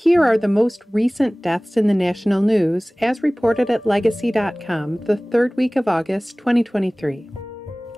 Here are the most recent deaths in the national news as reported at Legacy.com the third week of August 2023.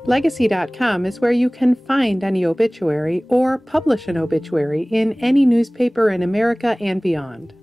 Legacy.com is where you can find any obituary or publish an obituary in any newspaper in America and beyond.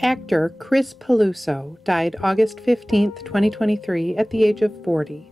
Actor Chris Peluso died August 15, 2023, at the age of 40.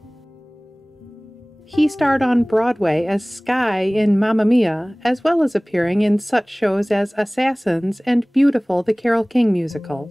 He starred on Broadway as Sky in Mamma Mia, as well as appearing in such shows as Assassins and Beautiful the Carole King musical.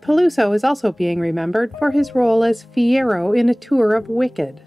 Peluso is also being remembered for his role as Fiyero in a tour of Wicked.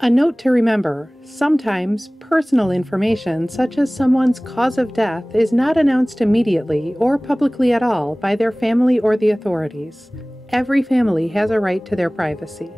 A note to remember sometimes personal information, such as someone's cause of death, is not announced immediately or publicly at all by their family or the authorities. Every family has a right to their privacy.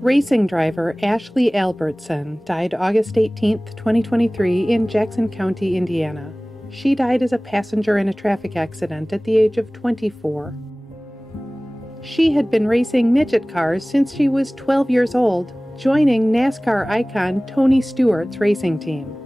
Racing driver Ashlea Albertson died August 18, 2023, in Jackson County, Indiana. She died as a passenger in a traffic accident at the age of 24. She had been racing midget cars since she was 12 years old, joining NASCAR icon Tony Stewart's racing team.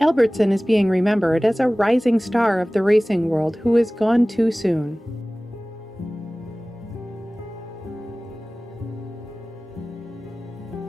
Albertson is being remembered as a rising star of the racing world who is gone too soon.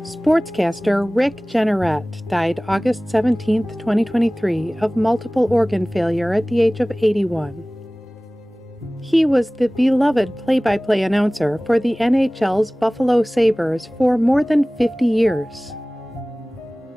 Sportscaster Rick Jeanneret died August 17, 2023, of multiple organ failure at the age of 81. He was the beloved play by play announcer for the NHL's Buffalo Sabres for more than 50 years.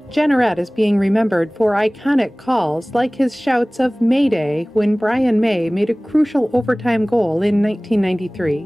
Jeanneret is being remembered for iconic calls like his shouts of Mayday when Brad May made a crucial overtime goal in 1993.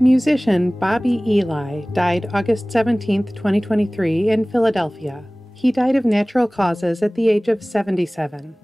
Musician Bobby Eli died August 17, 2023, in Philadelphia. He died of natural causes at the age of 77.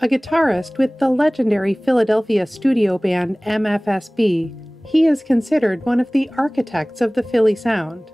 A guitarist with the legendary Philadelphia studio band MFSB, he is considered one of the architects of the Philly sound.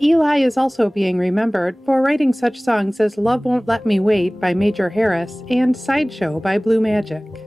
Eli is also being remembered for writing such songs as Love Won't Let Me Wait by Major Harris and Sideshow by Blue Magic.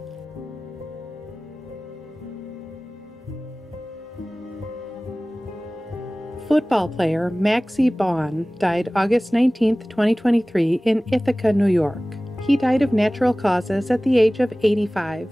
Football player Maxie Baughan died August 19, 2023, in Ithaca, New York. He died of natural causes at the age of 85.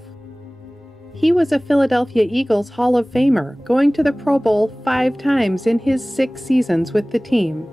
He was a Philadelphia Eagles Hall of Famer, going to the Pro Bowl five times in his six seasons with the team.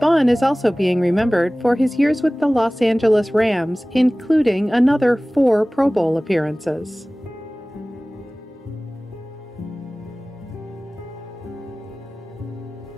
Baughan is also being remembered for his years with the Los Angeles Rams, including another four Pro Bowl appearances.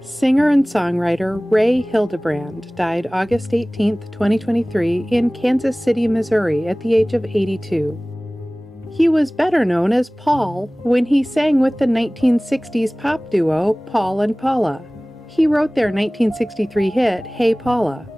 Singer and songwriter Ray Hildebrand died August 18, 2023, in Kansas City, Missouri, at the age of 82. He was better known as Paul when he sang with the 1960s pop duo Paul and Paula. He wrote their 1963 hit Hey Paula.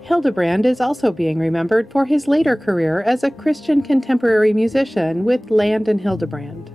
Hildebrand is also being remembered for his later career as a Christian contemporary musician with Land and Hildebrand.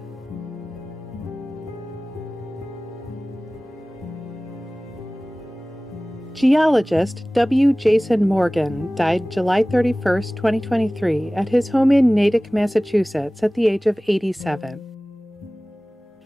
Geologist W. Jason Morgan died July 31, 2023, at his home in Natick, Massachusetts, at the age of 87.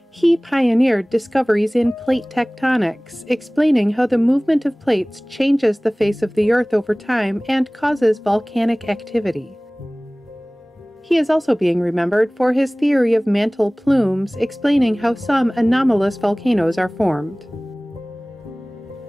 He pioneered discoveries in plate tectonics, explaining how the movement of plates changes the face of the Earth over time and causes volcanic activity. He is also being remembered for his theory of mantle plumes, explaining how some anomalous volcanoes are formed.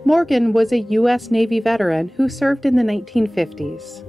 Morgan was a U.S. Navy veteran who served in the 1950s.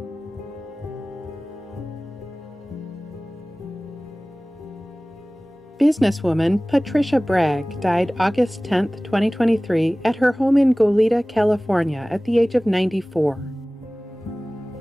Businesswoman Patricia Bragg died August 10, 2023, at her home in Goleta, California, at the age of 94.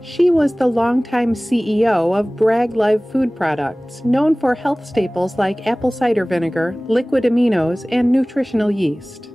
She was the longtime CEO of Bragg Live Food Products, known for health staples like apple cider vinegar, liquid aminos, and nutritional yeast.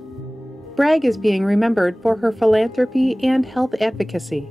Bragg is being remembered for her philanthropy and health advocacy.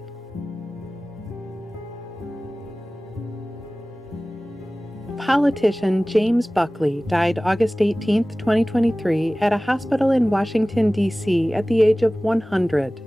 Politician James Buckley died August 18, 2023, at a hospital in Washington, D.C. at the age of 100.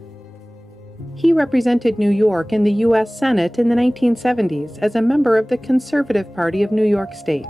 He represented New York in the U.S. Senate in the 1970s as a member of the Conservative Party of New York State.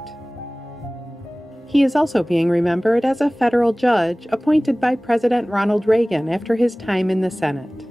He is also being remembered as a federal judge appointed by President Ronald Reagan after his time in the Senate.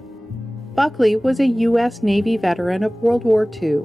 Buckley was a U.S. Navy veteran of World War II.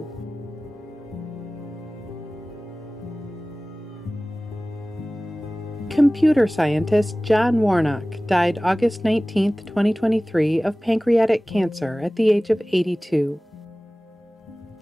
Computer scientist John Warnock died August 19, 2023, of pancreatic cancer at the age of 82.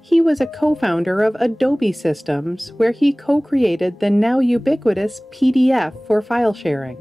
He was a co founder of Adobe Systems, where he co created the now ubiquitous PDF for file sharing.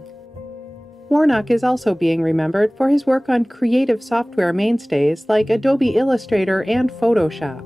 Warnock is also being remembered for his work on creative software mainstays like Adobe Illustrator and Photoshop.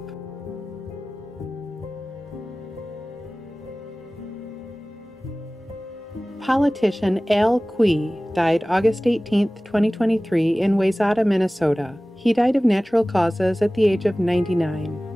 Politician Al Quie died August 18, 2023, in Wayzata, Minnesota. He died of natural causes at the age of 99.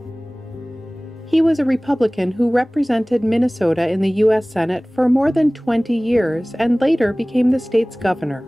He was a Republican who represented Minnesota in the U.S. Senate for more than 20 years and later became the state's governor.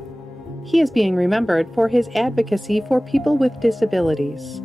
He is being remembered for his advocacy for people with disabilities.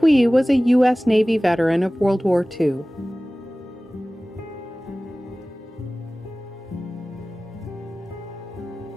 Quie was a U.S. Navy veteran of World War II.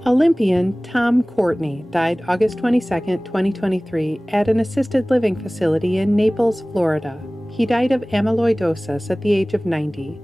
Olympian Tom Courtney died August 22, 2023, at an assisted living facility in Naples, Florida. He died of amyloidosis at the age of 90.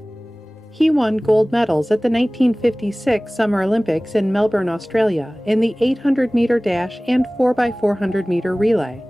He won gold medals at the 1956 Summer Olympics in Melbourne, Australia, in the 800 meter dash and 4x400 meter relay.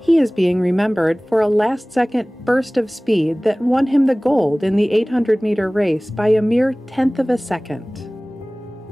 He is being remembered for a last second burst of speed that won him the gold in the 800 meter race by a mere tenth of a second.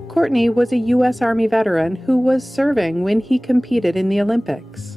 Courtney was a U.S. Army veteran who was serving when he competed in the Olympics.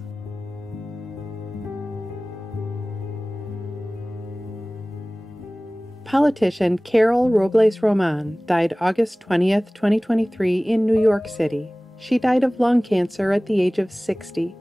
Politician Carol Robles-Román died August 20, 2023, in New York City. She died of lung cancer at the age of 60.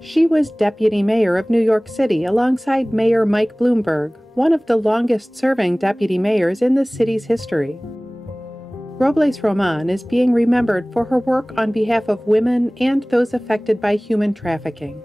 She was deputy mayor of New York City alongside Mayor Mike Bloomberg, one of the longest serving deputy mayors in the city's history. Robles-Román is being remembered for her work on behalf of women and those affected by human trafficking.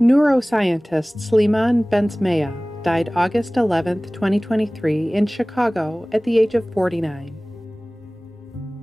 Neuroscientist Sliman Bensmaia died August 11, 2023, in Chicago at the age of 49.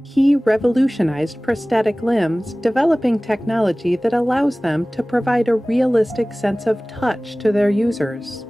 He revolutionized prosthetic limbs, developing technology that allows them to provide a realistic sense of touch to their users.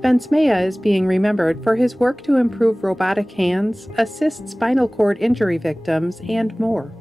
Bensmaia is being remembered for his work to improve robotic hands, assist spinal cord injury victims, and more.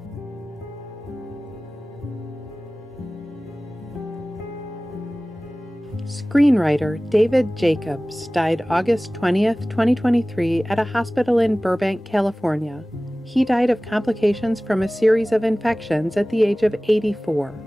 Screenwriter David Jacobs died August 20, 2023, at a hospital in Burbank, California. He died of complications from a series of infections at the age of 84.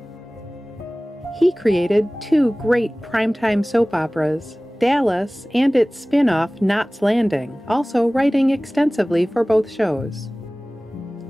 He created two great primetime soap operas, Dallas and its spin off Knots Landing, also writing extensively for both shows.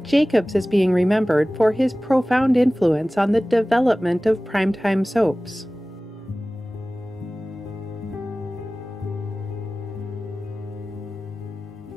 Jacobs is being remembered for his profound influence on the development of primetime soaps.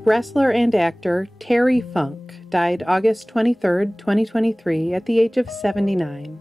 Wrestler and actor Terry Funk died August 23, 2023, at the age of 79.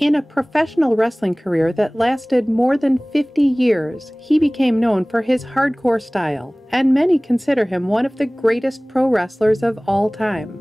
In a professional wrestling career that lasted more than 50 years, he became known for his hardcore style, and many consider him one of the greatest pro wrestlers of all time.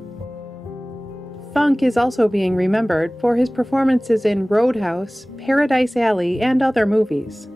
Funk is also being remembered for his performances in Road House, Paradise Alley, and other movies.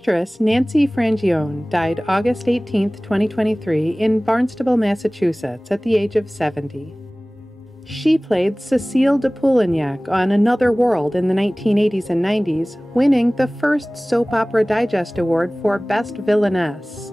Actress Nancy Frangione died August 18, 2023, in Barnstable, Massachusetts, at the age of 70. She played Cecile de Poulignac on Another World in the 1980s and 90s, winning the first Soap Opera Digest Award for Best Villainess.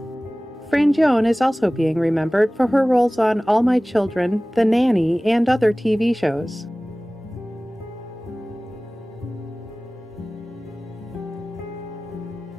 Frangione is also being remembered for her roles on All My Children, The Nanny, and other TV shows.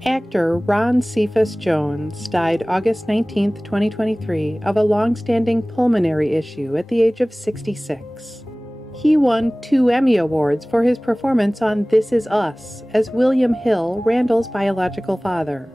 Actor Ron Cephas Jones died August 19, 2023, of a long standing pulmonary issue at the age of 66. He won two Emmy Awards for his performance on This Is Us as William Hill, Randall's biological father.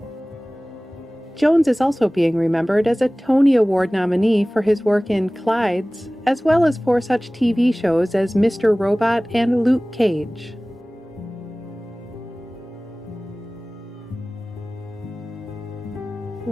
Jones is also being remembered as a Tony Award nominee for his work in Clyde's, as well as for such TV shows as Mr. Robot and Luke Cage.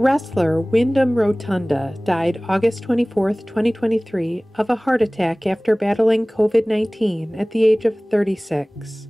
Wrestler Wyndham Rotunda died August 24, 2023, of a heart attack after battling COVID 19 at the age of 36.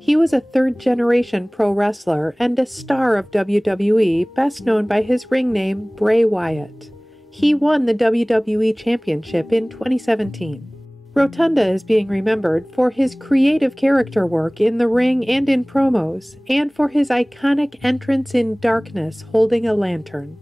He was a third generation pro wrestler and a star of WWE, best known by his ring name Bray Wyatt. He won the WWE Championship in 2017. Rotunda is being remembered for his creative character work in the ring and in promos, and for his iconic entrance in darkness holding a lantern.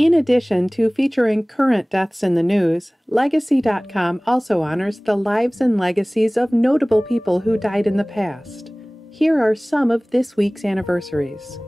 In addition to featuring current deaths in the news, Legacy.com also honors the lives and legacies of notable people who died in the past. Here are some of this week's anniversaries.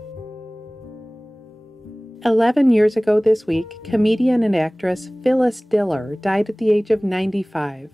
11 years ago this week, comedian and actress Phyllis Diller died at the age of 95.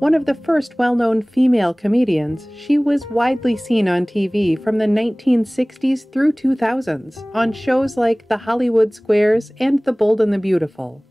One of the first well known female comedians, she was widely seen on TV from the 1960s through 2000s on shows like The Hollywood Squares and The Bold and the Beautiful.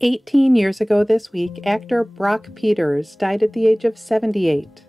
18 years ago this week, actor Brock Peters died at the age of 78.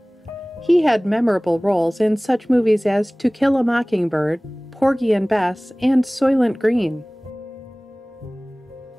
He had memorable roles in such movies as To Kill a Mockingbird, Porgy and Bess, and Soylent Green.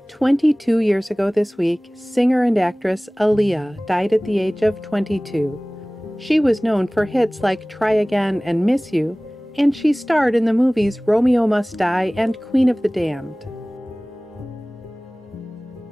22 years ago this week, singer and actress Aaliyah died at the age of 22. She was known for hits like Try Again and Miss You, and she starred in the movies Romeo Must Die and Queen of the Damned.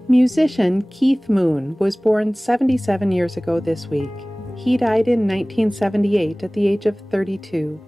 Musician Keith Moon was born 77 years ago this week. He died in 1978 at the age of 32.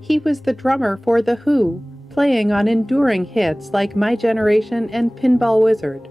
He was the drummer for The Who, playing on enduring hits like My Generation and Pinball Wizard.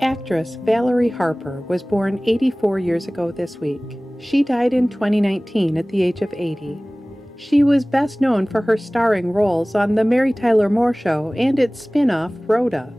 Actress Valerie Harper was born 84 years ago this week. She died in 2019 at the age of 80. She was best known for her starring roles on The Mary Tyler Moore Show and its spin off, Rhoda.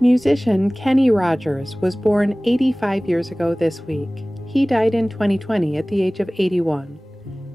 Musician Kenny Rogers was born 85 years ago this week. He died in 2020 at the age of 81.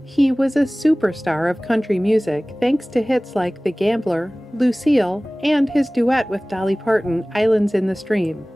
He was a superstar of country music thanks to hits like The Gambler, Lucille, and his duet with Dolly Parton, Islands in the Stream.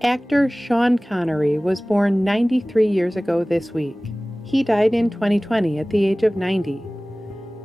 Actor Sean Connery was born 93 years ago this week. He died in 2020 at the age of 90.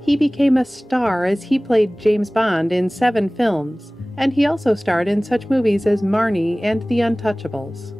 He became a star as he played James Bond in seven films, and he also starred in such movies as Marnie and The Untouchables.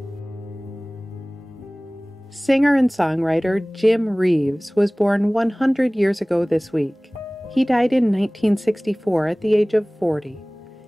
Singer and songwriter Jim Reeves was born 100 years ago this week. He died in 1964 at the age of 40.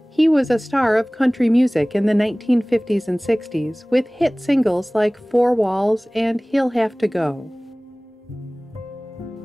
He was a star of country music in the 1950s and 60s with hit singles like Four Walls and He'll Have to Go.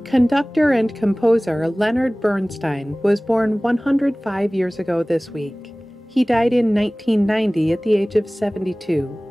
Conductor and composer Leonard Bernstein was born 105 years ago this week. He died in 1990 at the age of 72.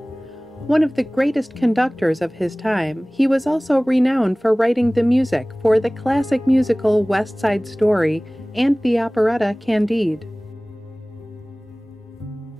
One of the greatest conductors of his time, he was also renowned for writing the music for the classic musical West Side Story and the operetta Candide.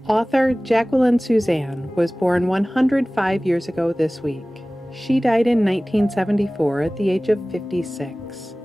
Author Jacqueline Susann was born 105 years ago this week. She died in 1974 at the age of 56.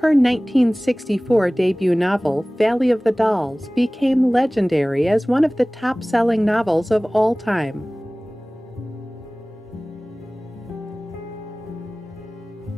Her 1964 debut novel, Valley of the Dolls, became legendary as one of the top selling novels of all time.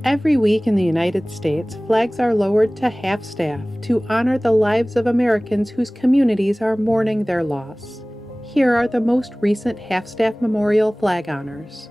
Every week in the United States, flags are lowered to half staff to honor the lives of Americans whose communities are mourning their loss. Here are the most recent half staff memorial flag honors.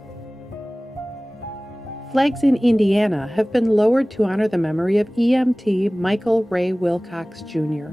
Flags in Indiana have been lowered to honor the memory of EMT Michael Ray Wilcox Jr.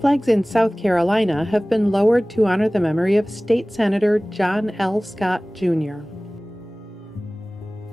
Flags in South Carolina have been lowered to honor the memory of State Senator John L. Scott Jr.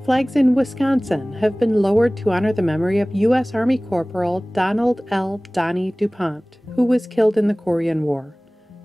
Flags in Wisconsin have been lowered to honor the memory of U.S. Army Corporal Donald L. Donnie DuPont, who was killed in the Korean War.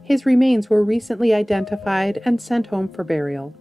His remains were recently identified and sent home for burial.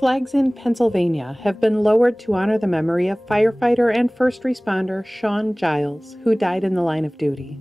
Flags in Pennsylvania have been lowered to honor the memory of firefighter and first responder Sean Giles, who died in the line of duty.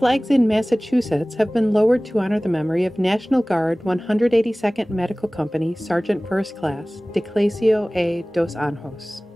Flags in Massachusetts have been lowered to honor the memory of National Guard 182nd Medical Company Sergeant First Class Declasio A. Dos Anjos.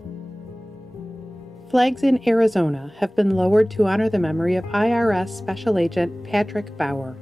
Flags in Arizona have been lowered to honor the memory of IRS Special Agent Patrick Bauer.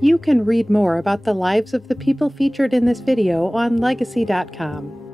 You can read more about the lives of the people featured in this video on Legacy.com.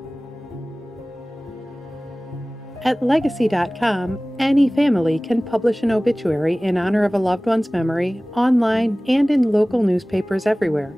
At Legacy.com, any family can publish an obituary in honor of a loved one's memory online and in local newspapers everywhere.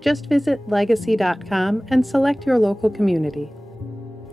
Just visit Legacy.com and select your local community.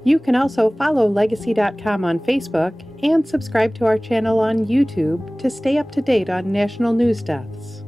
You can also follow Legacy.com on Facebook and subscribe to our channel on YouTube to stay up to date on national news deaths.